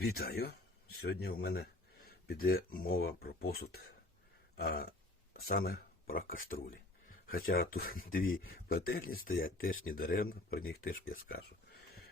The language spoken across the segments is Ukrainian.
Вітаю! Сьогодні у мене піде мова про посуд, а саме про каструлі. Хоча тут дві пательні стоять, теж не даремно, про них теж я скажу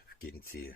в кінці.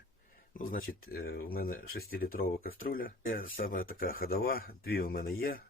Ну, значить, е, у мене 6-літрова каструля. Є саме така ходова, дві у мене є,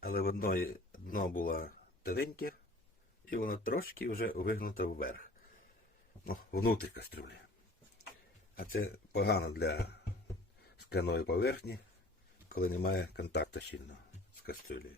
але в одної дно було тоненьке, і воно трошки вже вигнуто вверх. Ну, внутрі каструлі. А це погано для скляної поверхні, коли немає контакту щільного з каструлею.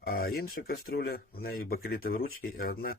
А інша каструля, в неї бакелітові ручки, і одна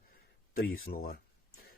тріснула.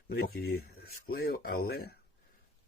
Ну, я її склеїв, але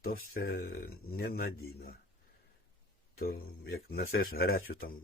то все ненадійно. То як несеш гарячу там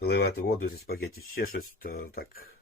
виливати воду зі спагетті, ще щось, то так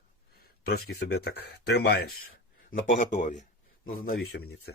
трошки себе так тримаєш на поготові. Ну навіщо мені це?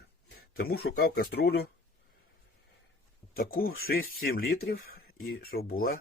Тому шукав каструлю таку 6-7 літрів, і щоб була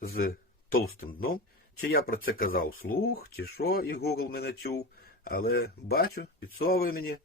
з товстим дном. Чи я про це казав вслух, чи що, і Google мене чув, але бачу, підсовує мені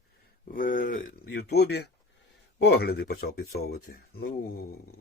в Ютубі. Огляди почав підсовувати. Ну,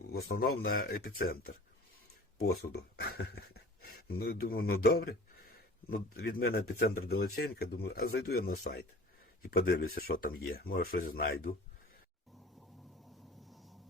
в основному на епіцентр посуду. Ну, думаю, ну добре. Ну, від мене епіцентр далеченько, думаю, а зайду я на сайт і подивлюся, що там є. Може, щось знайду.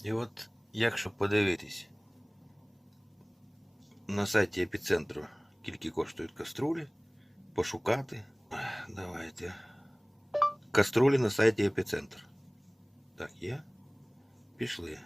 І от, якщо подивитись на сайті епіцентру, скільки коштують каструлі, пошукати. Давайте. Каструлі на сайті епіцентр. Так, є. Пішли.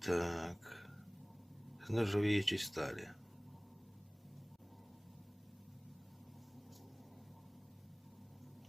Так. З нержавіючої сталі.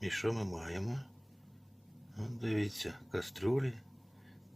І що ми маємо? Ну, дивіться, каструлі,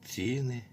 ціни.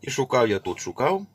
І шукав я тут, шукав.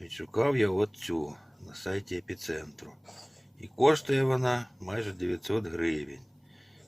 І шукав я от цю на сайті епіцентру. І коштує вона майже 900 гривень.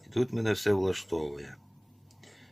І тут мене все влаштовує.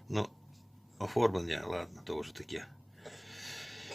Ну, оформлення, ладно, то вже таке.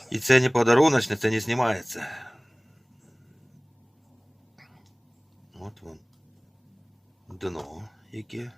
І це не подаруночне, це не знімається. От вам дно яке.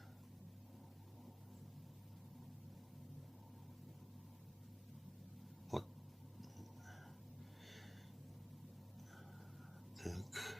От. Так.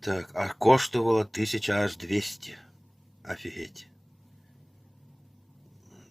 Так, а коштувало 1000 аж 200. Офігеть.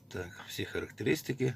Так, всі характеристики.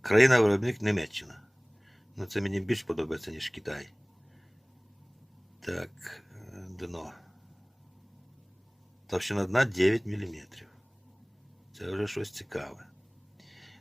Країна виробник Німеччина. Ну це мені більш подобається, ніж Китай. Так, дно. Товщина дна 9 мм. Це вже щось цікаве.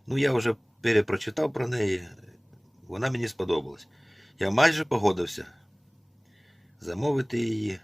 Ну, я вже перепрочитав про неї. Вона мені сподобалась. Я майже погодився замовити її,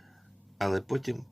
але потім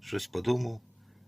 щось подумав.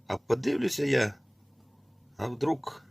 А подивлюся я, а вдруг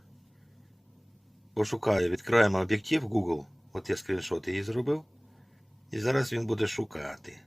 пошукаю, відкриємо об'єктив Google. От я скріншот її зробив. І зараз він буде шукати.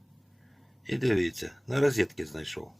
І дивіться, на розетки знайшов.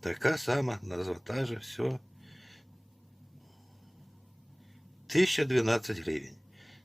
Така сама назва та же, все. 1012 гривень.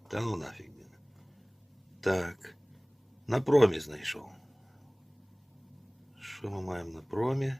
Та ну нафіг. Так. На промі знайшов. Що ми маємо на промі?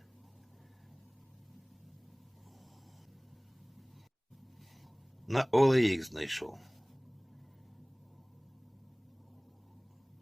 На OLX знайшов.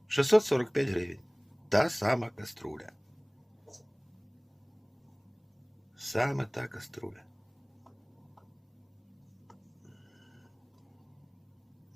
645 гривень. Та сама каструля. Саме та каструля.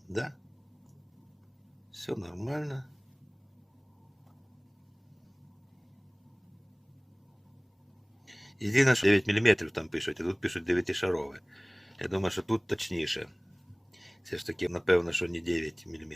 Да? Все нормально. Єдине, що 9 мм там пишуть, а тут пишуть 9 шарове. Я думаю, що тут точніше. Все ж таки, напевно, що не 9 мм,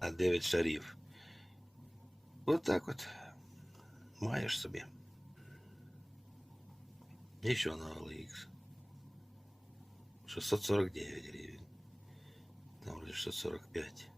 а 9 шарів. От так от. Маєш собі. І що на OLX? 649 гривень. Там вроде 645.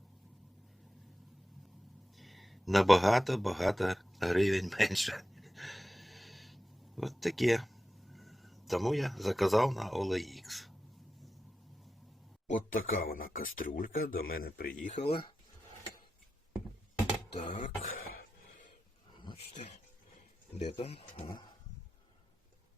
Набагато багато гривень менше. От таке. Тому я заказав на OLX. От така вона кастрюлька до мене приїхала. Так. Бачите, де там? А.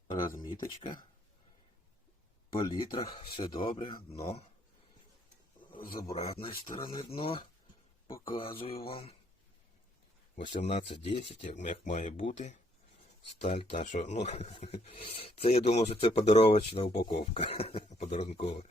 Розміточка. По літрах все добре, дно. З обратної сторони дно. Показую вам. 18-10, як, як має бути. Сталь та що. Ну, це я думав, що це подаровочна упаковка. Подарункова.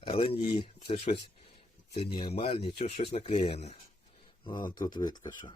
Але ні, це щось. Це не емаль, нічого, щось наклеєне. Ну, тут видко, що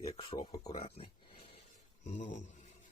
як шов акуратний. Ну,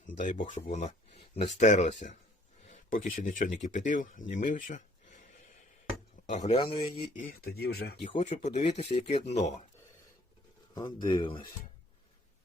дай Бог, щоб вона не стерлася. Поки що нічого не кипятив, не мив ще. Огляну її і тоді вже. І хочу подивитися, яке дно. От дивимось.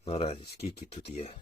Наразі скільки тут є.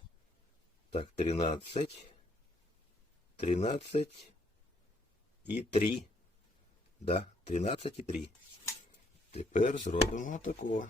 Так, 13. 13 і 3. Да, 13 і 3. Тепер зробимо такого.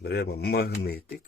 Беремо магнитик.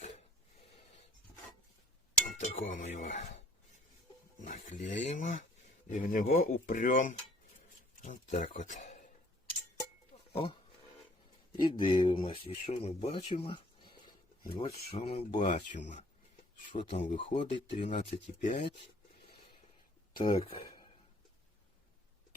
Такого ми його наклеїмо. І в нього упрем. От от. О. І дивимось. І що ми бачимо? І от що ми бачимо. Що там виходить? 13,5. Так.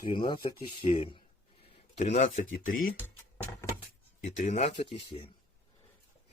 13,7. 13,3 і 13,7.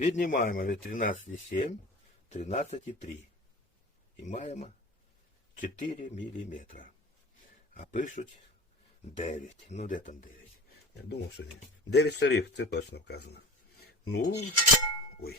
Віднімаємо від 13,7, 13,3. І маємо 4 мм. А пишуть 9. Ну де там 9? Я думав, що ні. 9 шарів, це точно вказано. Ну, ой.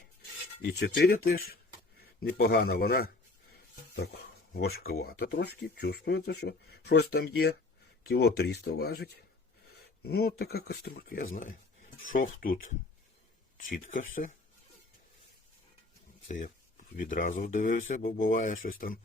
І 4 теж непогано. Вона так важковата трошки. Чувствується, що щось там є. Кіло 300 важить. Ну, така каструлька, я знаю. Шов тут чітко все. Це я відразу дивився, бо буває щось там.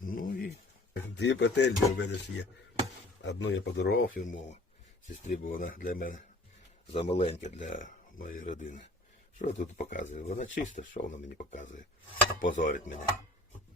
Ну і дві петельні у мене ж є. Одну я подарував фірмово. Сестрі, бо вона для мене замаленька для моєї родини. Що тут показує? Вона чиста, що вона мені показує? Позорить мене.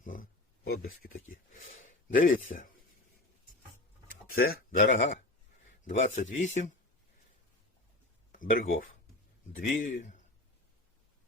Ну, отблески такі. Дивіться. Це дорога. 28 бергов. 2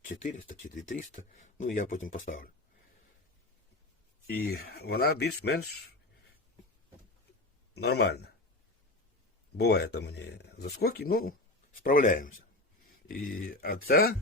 400 чи 2300. Ну, я потім поставлю. І вона більш-менш нормальна. Буває там у заскоки, ну, справляємося. І, а ця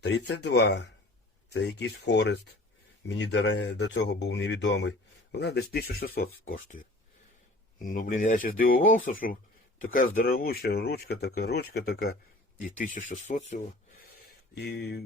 32. Це якийсь Форест. Мені до, цього був невідомий. Вона десь 1600 коштує. Ну, блін, я ще здивувався, що така здоровуща ручка, така ручка така, і 1600 всього. І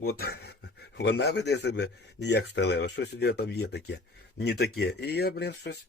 от вона веде себе ніяк сталево. Щось у нього там є таке, не таке. І я, блін, щось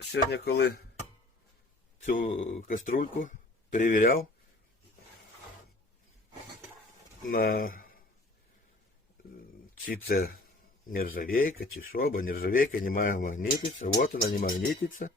сьогодні, коли цю каструльку перевіряв на чи це нержавейка, чи що, бо нержавейка не має магнітитися. От вона не магнітиться.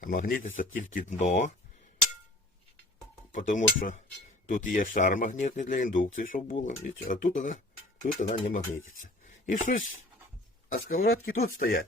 А магнітиться тільки дно. Тому що тут є шар магнітний для індукції, щоб було. І А тут вона, тут вона не магнітиться. І щось. А сковородки тут стоять.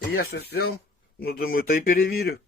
І я щось взяв, ну думаю, та й перевірю.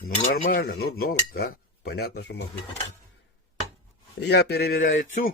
Ну нормально, ну дно, да. Понятно, що магнітиться. Я перевіряю цю.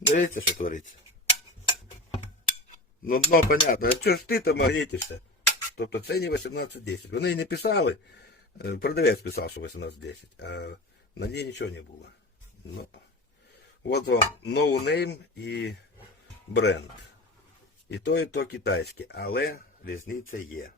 Дивіться, що твориться. Ну дно понятно. А чого ж ти там магнітишся? Тобто це не 1810. Вони не писали. Е, Продавець писав, що 1810, а на ній нічого не було. Ну, от вам no name і бренд. І то, і то китайське, але різниця є.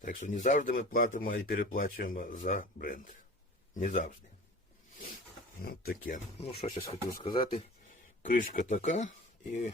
Так що не завжди ми платимо і переплачуємо за бренд. Не завжди. От таке. Ну, що зараз хотів сказати. Кришка така і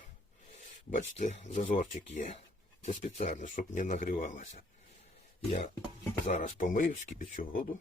бачите, зазорчик є. Це спеціально, щоб не нагрівалося. Я зараз помию, скипячу воду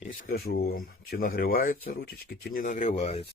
і скажу вам, чи нагріваються ручечки, чи не нагріваються.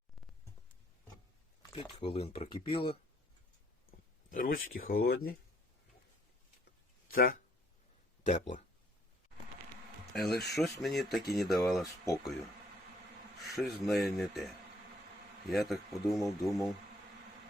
5 хвилин прокипіло. Ручки холодні. Ця тепла. Але щось мені так і не давало спокою. Щось з нею не те. Я так подумав, думав,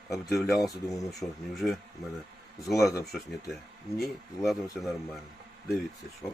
обдивлявся, думав, ну що, невже в мене з глазом щось не те? Ні, з глазом все нормально. Дивіться, що.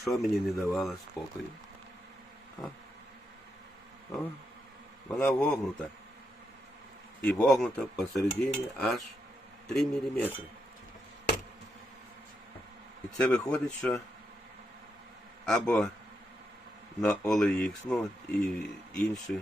що мені не давало спокою? А? О, вона вогнута. І вогнута посередині аж 3 мм. І це виходить, що або на OLX, ну і інші,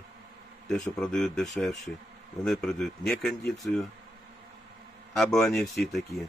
те, що продають дешевші, вони продають не кондицію, або вони всі такі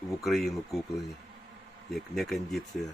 в Україну куплені, як не кондиція.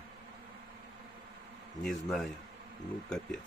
Не знаю. Ну, капець.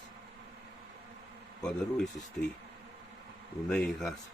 Подарую сестрі. У неї газ.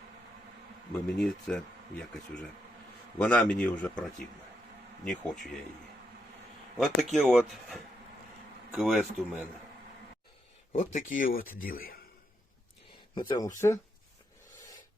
Бо мені це якось уже. Вона мені вже противна. Не хочу я її. От такі от квест у мене. От такі от діли. На цьому все.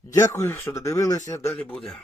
Дякую, що додивилися. Далі буде.